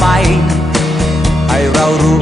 ไป ให้เรารู้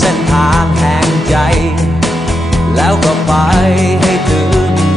เส้นทางแห่งใจ แล้วก็ไปให้ถึง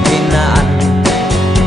ที่นั่น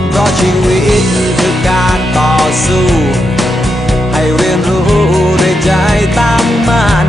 เพราะชีวิตคือการต่อสู้ ให้เรียนรู้ด้วยใจตั้งมั่น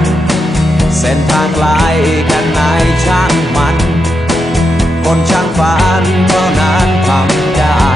เส้นทางไกลแค่ไหนช่างมัน คนช่างฝันเท่านั้นทำได้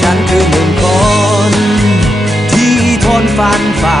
ฉันคือหนึ่งคน ที่ทนฟันฝ่า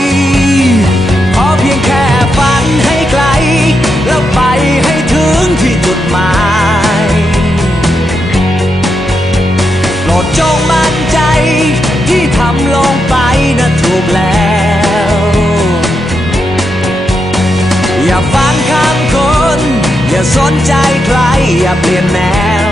นใจใครอย่าเปลี่ยนแนว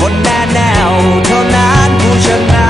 คนแน่แนวเท่านั้นผู้ชนะ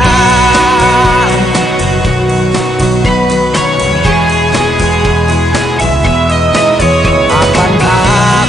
หากปัญหา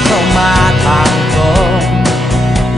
เข้ามาทางตรง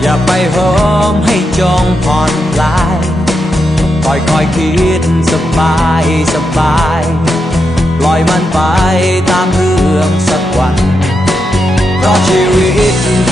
อย่าไปโหมให้จงผ่อนคลายคอยค่อยๆคิดสบายสบาย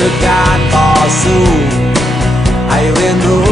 คือการต่อสู้ ให้เรียนรู้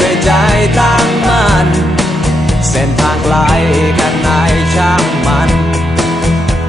ด้วยใจตั้งมั่นเส้นทางไกลกันไหนช่างมัน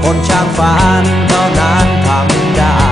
คนช่างฝันเท่านั้นทำได้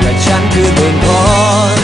แต่ฉันคือหนึ่งคน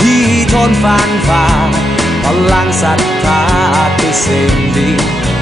ที่ทนฟันฝ่าพลังศรัทธาคือสิ่งดี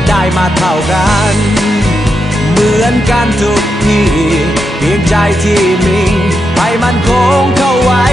ได้มาเท่ากัน เหมือนกันทุกทีเพียงใจที่มี มันคงเข้าไว้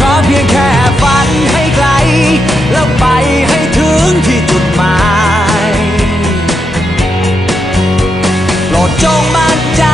ขอเพียงแค่ฝันให้ไกล แล้วไปให้ถึงที่จุดหมายโปรดจงมั่นใจ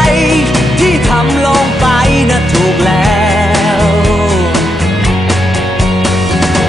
ที่ทำลงไปนะถูกแล้ว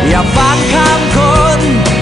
อย่าฟังคำคน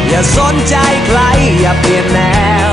อย่าสนใจใคร อย่าเปลี่ยนแนว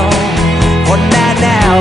คนแน่แนว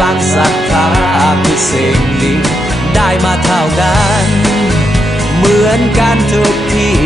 ลังศรัทธาคือสิ่งดีได้มาเท่ากันเหมือนกันทุกที่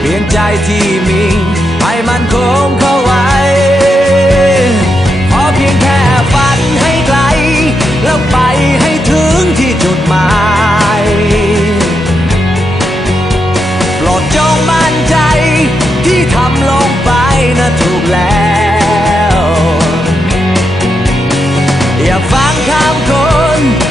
เพียงใจที่มี ให้มันคงเข้าไว้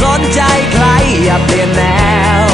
สนใจใครอย่าเปลี่ยนแนว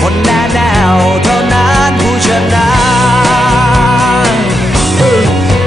คนแน่แนวเท่านั้นผู้ชนะ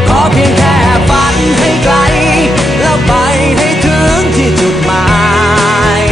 ขอเพียงแค่ฝันให้ไกล แล้วไปให้ถึงที่จุดหมาย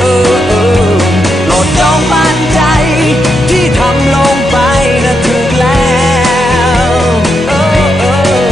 เออเออโปรดจงมั่นใจที่ทำลงไปนะถูกแล้วเออเออ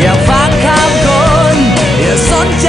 อย่าฟังคำคนอย่าสนใจ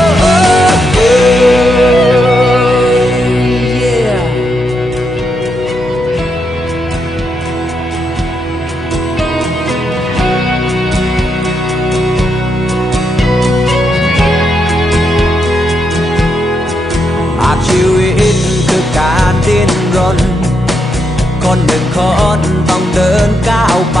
คนหนึ่งคนต้องเดินก้าวไป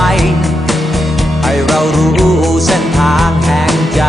ให้เรารู้เส้นทางแห่งใจ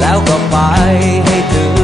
แล้วก็ไปให้ถึง